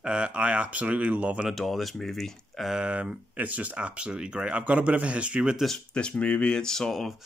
Uh, I absolutely love and adore this movie. Um, it's just absolutely great. I've got a bit of a history with this this movie. It's sort of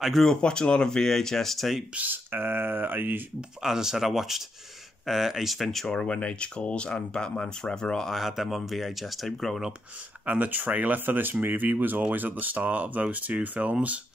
I grew up watching a lot of VHS tapes. Uh, I, as I said, I watched uh, Ace Ventura: When Nature Calls and Batman Forever. I had them on VHS tape growing up, and the trailer for this movie was always at the start of those two films.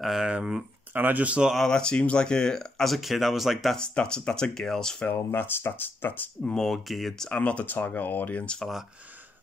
Um, and I just thought, oh, that seems like a. As a kid, I was like, that's that's that's a girls' film. That's that's that's more geared. I'm not the target audience for that.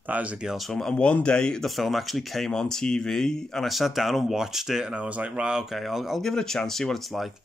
That is a girls' film. And one day, the film actually came on TV, and I sat down and watched it, and I was like, right, okay, I'll I'll give it a chance, see what it's like.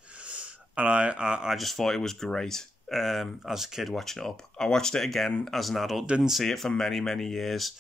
And I I, I just thought it was great. Um, as a kid watching it up, I watched it again as an adult. Didn't see it for many many years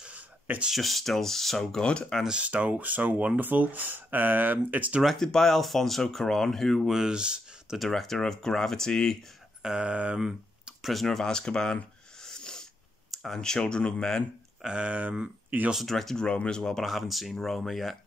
it's just still so good and so so wonderful. Um, it's directed by Alfonso Cuarón, who was the director of Gravity, um, Prisoner of Azkaban, and Children of Men. Um, he also directed Roma as well, but I haven't seen Roma yet.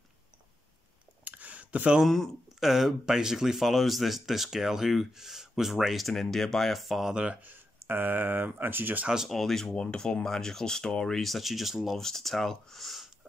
The film uh, basically follows this this girl who was raised in India by her father, um, and she just has all these wonderful magical stories that she just loves to tell.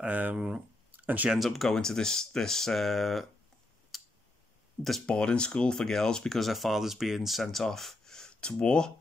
Um, and she ends up going to this this uh, this boarding school for girls because her father's being sent off to war.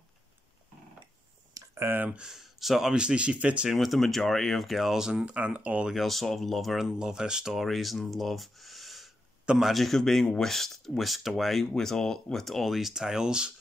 Um, so obviously she fits in with the majority of girls, and and all the girls sort of love her and love her stories and love the magic of being whisked whisked away with all with all these tales.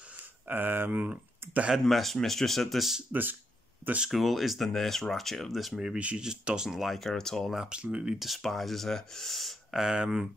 Um, the head mistress at this this this school is the nurse Ratched of this movie. She just doesn't like her at all and absolutely despises her. Um,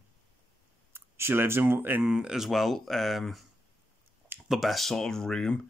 she lives in in as well um, the best sort of room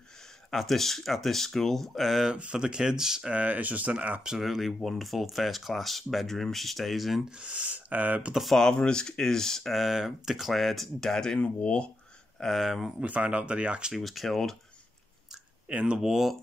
at this at this school uh, for the kids. Uh, it's just an absolutely wonderful first class bedroom she stays in. Uh, but the father is is uh, declared dead in war. Um, we find out that he actually was killed in the war.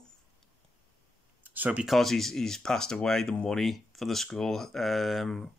So because he's he's passed away, the money for the school um,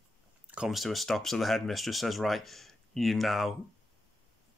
comes to a stop. So the headmistress says, "Right, you're now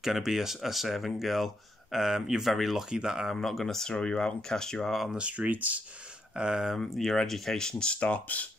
going to be a, a servant girl." Um, you're very lucky that I'm not going to throw you out and cast you out on the streets. Um, your education stops.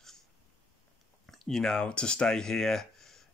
You know, to stay here,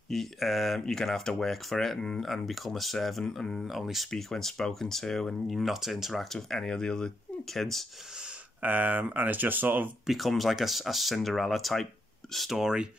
you, um, you're going to have to work for it and, and become a servant and only speak when spoken to, and not to interact with any of the other kids. Um, and it just sort of becomes like a, a Cinderella type story.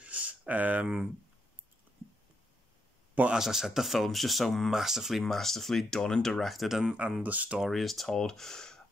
Um, but as I said, the film's just so masterfully, masterfully done and directed, and, and the story is told.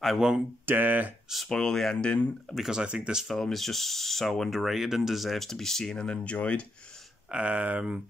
I won't dare spoil the ending because I think this film is just so underrated and deserves to be seen and enjoyed. Um,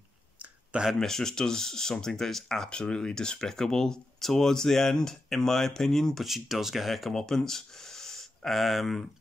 the headmistress does something that is absolutely despicable towards the end, in my opinion, but she does get her comeuppance. Um,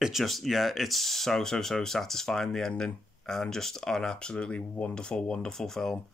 it just, yeah, it's so, so, so satisfying, the ending and just an absolutely wonderful, wonderful film.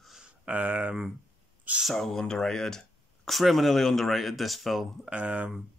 Um, so underrated, criminally underrated. This film. Um,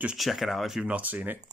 just check it out if you've not seen it.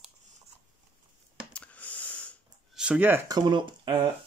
So yeah, coming up at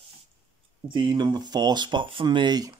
the number four spot for me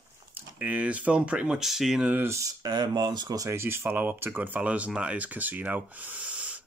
is film pretty much seen as uh, Martin Scorsese's follow up to Goodfellas, and that is Casino.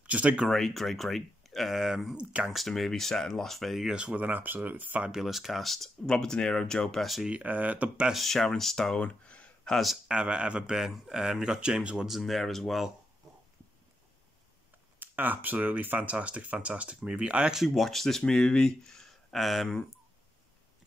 Just a great, great, great um, gangster movie set in Las Vegas with an absolute fabulous cast. Robert De Niro, Joe Pesci, uh, the best Sharon Stone has ever ever been. Um, you got James Woods in there as well. Absolutely fantastic, fantastic movie. I actually watched this movie um,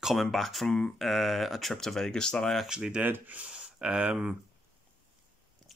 coming back from uh, a trip to Vegas that I actually did. Um,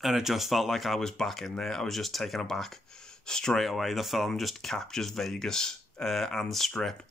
and it just felt like I was back in there. I was just taken aback straight away. The film just captures Vegas uh, and the Strip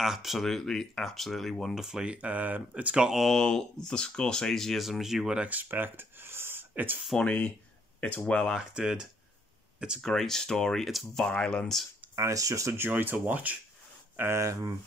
absolutely, absolutely wonderfully. Um, it's got all the Scorseseisms you would expect. It's funny, it's well acted, it's a great story, it's violent, and it's just a joy to watch. Um,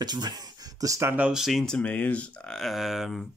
it's the standout scene to me is um,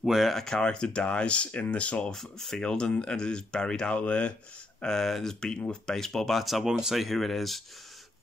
where a character dies in this sort of field and, and is buried out there uh, is beaten with baseball bats. I won't say who it is,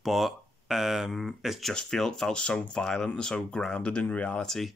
but um, it just felt felt so violent and so grounded in reality.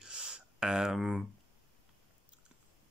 Um,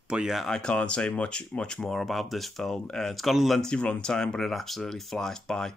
but yeah, I can't say much much more about this film. Uh, it's got a lengthy runtime, but it absolutely flies by.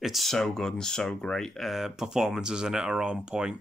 It's so good and so great. Uh, performances in it are on point.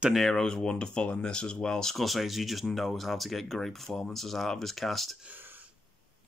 De Niro's wonderful in this as well. Scorsese just knows how to get great performances out of his cast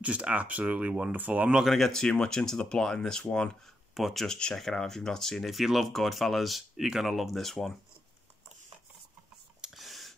just absolutely wonderful. I'm not going to get too much into the plot in this one, but just check it out if you've not seen it. If you love Goodfellas, you're going to love this one.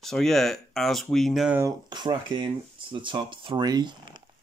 So, yeah, as we now crack in to the top three,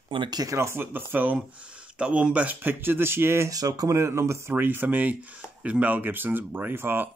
I'm going to kick it off with the film that won Best Picture this year. So, coming in at number three for me is Mel Gibson's Braveheart.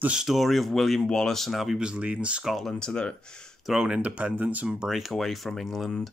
The story of William Wallace and how he was leading Scotland to their, their own independence and break away from England.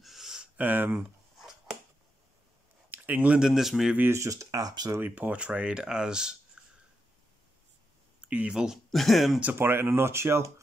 Um, England in this movie is just absolutely portrayed as evil, um, to put it in a nutshell.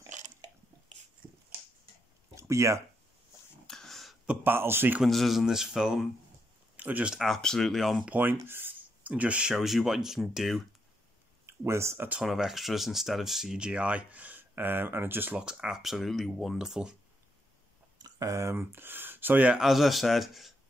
But yeah, the battle sequences in this film are just absolutely on point. It just shows you what you can do with a ton of extras instead of CGI, um, and it just looks absolutely wonderful. Um, so yeah, as I said,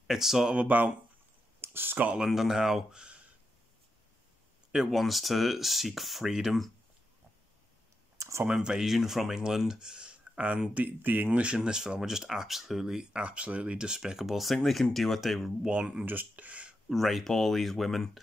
it's sort of about Scotland and how it wants to seek freedom from invasion from England. And the, the English in this film are just absolutely, absolutely despicable. Think they can do what they want and just rape all these women.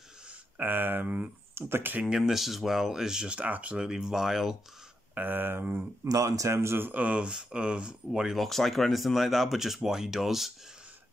Um, the king in this as well is just absolutely vile. Um, not in terms of, of of what he looks like or anything like that, but just what he does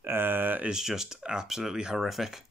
uh, is just absolutely horrific.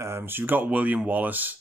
Um, so you've got William Wallace,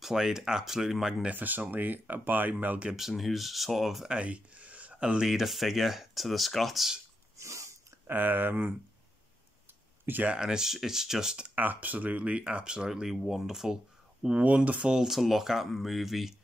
played absolutely magnificently by Mel Gibson, who's sort of a a leader figure to the Scots. Um, yeah, and it's it's just absolutely, absolutely wonderful, wonderful to look at movie.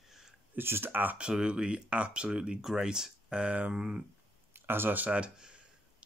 It's just absolutely, absolutely great. Um, as I said,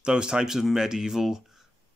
those types of medieval,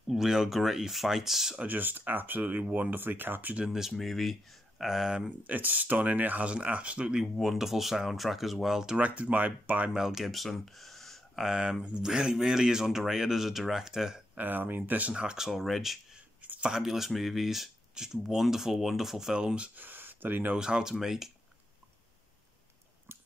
real gritty fights are just absolutely wonderfully captured in this movie. Um, it's stunning. It has an absolutely wonderful soundtrack as well, directed by by Mel Gibson. Um, really, really is underrated as a director. Uh, I mean, this and Hacksaw Ridge, fabulous movies, just wonderful, wonderful films that he knows how to make.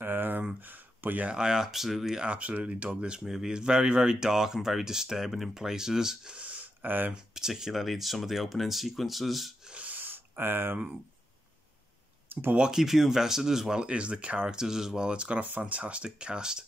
Um, but yeah, I absolutely, absolutely dug this movie. It's very, very dark and very disturbing in places, um, particularly some of the opening sequences. Um, but what keeps you invested as well is the characters as well. It's got a fantastic cast.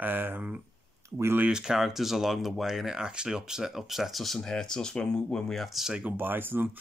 Um, we lose characters along the way, and it actually upset upsets us and hurts us when we, when we have to say goodbye to them.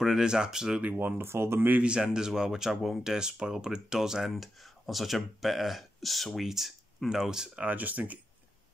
But it is absolutely wonderful. The movie's end as well, which I won't dare spoil, but it does end on such a bitter, sweet note. I just think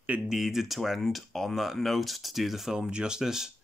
it needed to end on that note to do the film justice.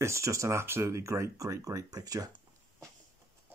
It's just an absolutely great, great, great picture,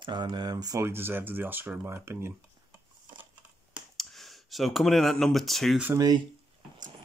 and um, fully deserved of the Oscar in my opinion. So coming in at number two for me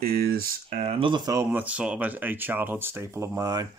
is uh, another film that's sort of a, a, childhood staple of mine,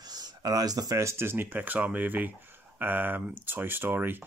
and that is the first Disney Pixar movie, um, Toy Story.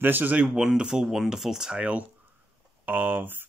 This is a wonderful, wonderful tale of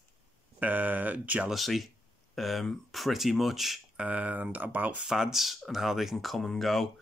uh, jealousy, um, pretty much, and about fads and how they can come and go,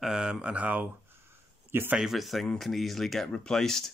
um, and how your favourite thing can easily get replaced.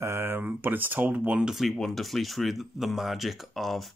Um, but it's told wonderfully, wonderfully through the magic of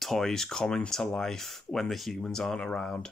toys coming to life when the humans aren't around.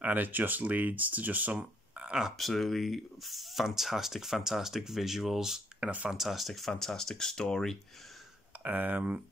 And it just leads to just some absolutely fantastic, fantastic visuals and a fantastic, fantastic story. Um,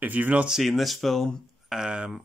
if you've not seen this film, um,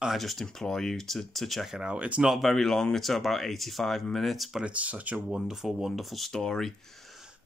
I just implore you to, to check it out. It's not very long, it's about 85 minutes, but it's such a wonderful, wonderful story.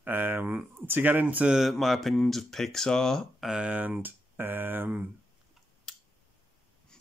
Um, to get into my opinions of Pixar and um,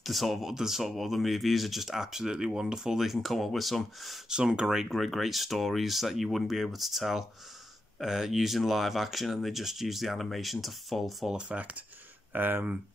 the sort of the sort of other movies are just absolutely wonderful. They can come up with some some great, great, great stories that you wouldn't be able to tell uh, using live action, and they just use the animation to full full effect. Um,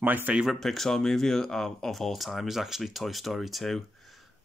my favorite Pixar movie of, of all time is actually Toy Story Two.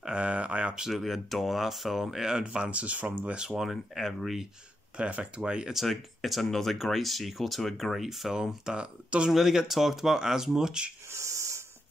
Uh, I absolutely adore that film. It advances from this one in every perfect way. It's a it's another great sequel to a great film that doesn't really get talked about as much.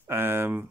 Um,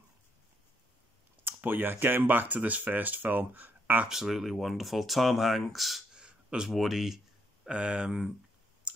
but yeah, getting back to this first film, absolutely wonderful. Tom Hanks as Woody, um,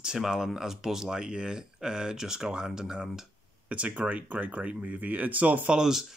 Tim Allen as Buzz Lightyear, uh, just go hand in hand. It's a great, great, great movie. It sort of follows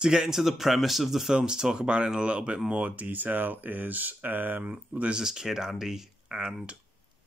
to get into the premise of the film to talk about it in a little bit more detail is um, there's this kid Andy and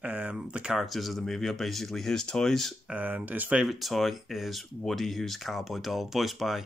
um, the characters of the movie are basically his toys and his favorite toy is Woody who's a cowboy doll voiced by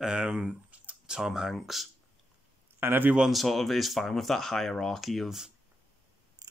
um, Tom Hanks and everyone sort of is fine with that hierarchy of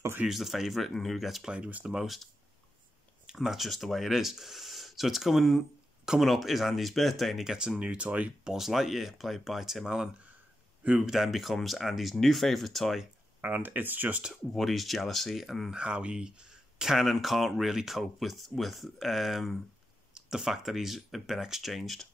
of who's the favorite and who gets played with the most and that's just the way it is so it's coming coming up is Andy's birthday and he gets a new toy, Buzz Lightyear, played by Tim Allen, who then becomes Andy's new favourite toy. And it's just Woody's jealousy and how he can and can't really cope with with um, the fact that he's been exchanged.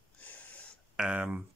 Um,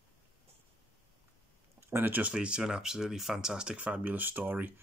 and it just leads to an absolutely fantastic, fabulous story.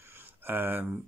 Um,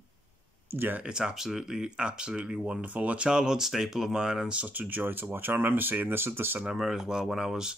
yeah, it's absolutely, absolutely wonderful. A childhood staple of mine and such a joy to watch. I remember seeing this at the cinema as well when I was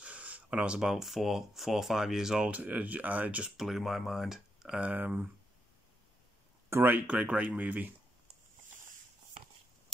when I was about four, four or five years old. It, it just blew my mind. Um, great, great, great movie.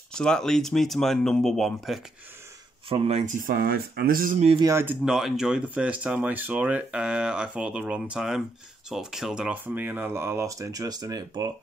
So that leads me to my number one pick from 95. And this is a movie I did not enjoy the first time I saw it. Uh, I thought the runtime sort of killed it off for me and I, I lost interest in it. But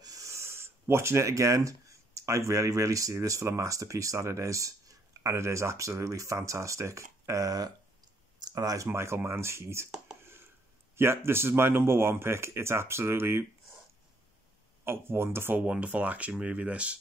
watching it again, I really, really see this for the masterpiece that it is. And it is absolutely fantastic. Uh, and that is Michael Mann's Heat. Yeah, this is my number one pick. It's absolutely a wonderful, wonderful action movie, this.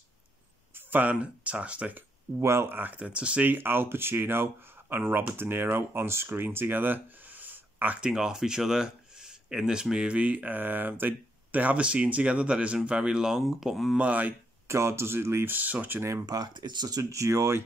Fantastic. Well acted. To see Al Pacino and Robert De Niro on screen together, acting off each other in this movie. Uh, they they have a scene together that isn't very long, but my God, does it leave such an impact. It's such a joy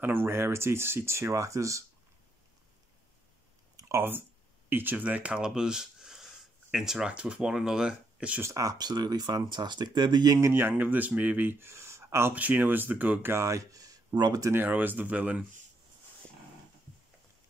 and a rarity to see two actors of each of their calibers interact with one another. It's just absolutely fantastic. They're the yin and yang of this movie. Al Pacino is the good guy, Robert De Niro is the villain.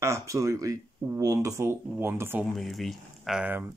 Absolutely wonderful, wonderful movie. Um,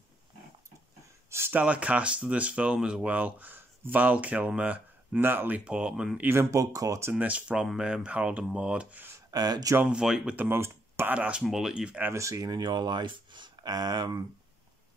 stellar cast of this film as well. Val Kilmer, Natalie Portman, even Bud Cort in this from um, Harold and Maude. Uh, Jon Voight with the most badass mullet you've ever seen in your life. Um,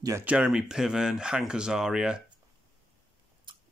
yeah, Jeremy Piven, Hank Azaria.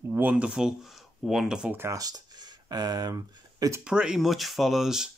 Wonderful, wonderful cast. Um, it pretty much follows.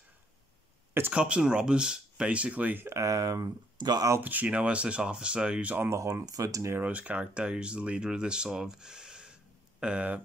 It's cops and robbers, basically. Um, got Al Pacino as this officer who's on the hunt for De Niro's character, who's the leader of this sort of uh,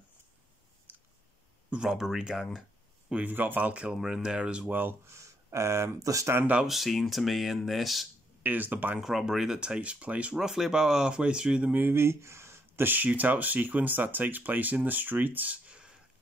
robbery gang. We've got Val Kilmer in there as well. Um, the standout scene to me in this is the bank robbery that takes place roughly about halfway through the movie. The shootout sequence that takes place in the streets,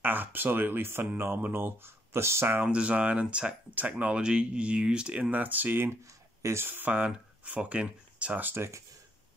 absolutely phenomenal. The sound design and te- technology used in that scene is fan fucking tastic.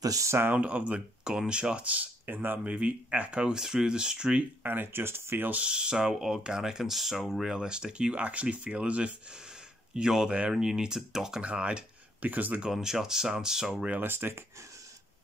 The sound of the gunshots in that movie echo through the street and it just feels so organic and so realistic. You actually feel as if you're there and you need to duck and hide because the gunshots sound so realistic.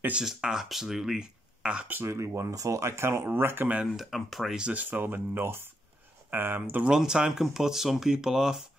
It's just absolutely, absolutely wonderful. I cannot recommend and praise this film enough. Um, the runtime can put some people off.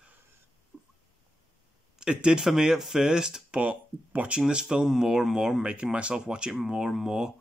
It did for me at first, but watching this film more and more, making myself watch it more and more,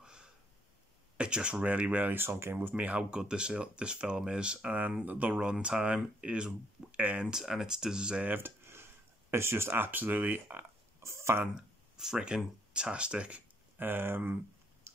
it just really, really sunk in with me how good this this film is, and the runtime is earned and it's deserved. It's just absolutely fan freaking tastic. Um,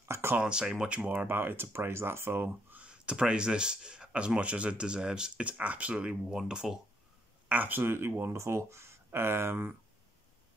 I can't say much more about it to praise that film, to praise this as much as it deserves. It's absolutely wonderful, absolutely wonderful. Um,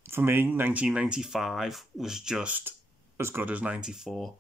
for me, 1995 was just as good as 94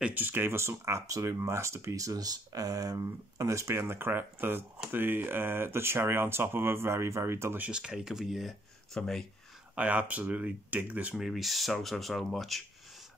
it just gave us some absolute masterpieces. Um, and this being the crepe, the the uh, the cherry on top of a very very delicious cake of a year for me. I absolutely dig this movie so so so much.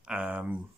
Um,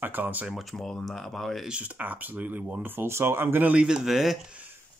I can't say much more than that about it. It's just absolutely wonderful. So I'm going to leave it there.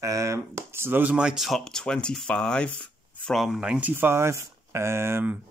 Um, so those are my top 25 from 95. Um,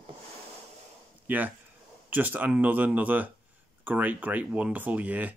yeah, just another another great, great, wonderful year.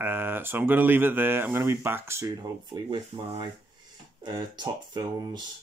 Uh, so I'm going to leave it there. I'm going to be back soon, hopefully, with my uh, top films.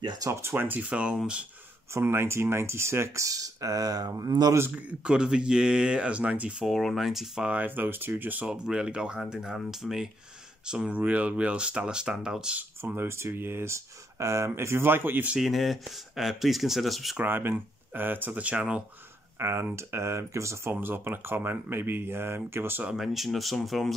Yeah, top 20 films from 1996. Um, not as good of a year as 94 or 95. Those two just sort of really go hand in hand for me. Some real, real stellar standouts from those two years. Um, if you've liked what you've seen here, uh, please consider subscribing uh, to the channel and uh, give us a thumbs up and a comment. Maybe um, give us a mention of some films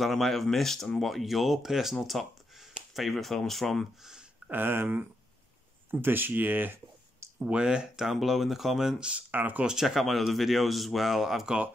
that I might have missed and what your personal top favourite films from um, this year were down below in the comments. And of course, check out my other videos as well. I've got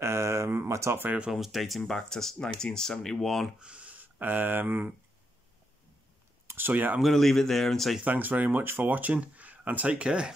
um, my top favourite films dating back to 1971. Um, so yeah, I'm going to leave it there and say thanks very much for watching and take care.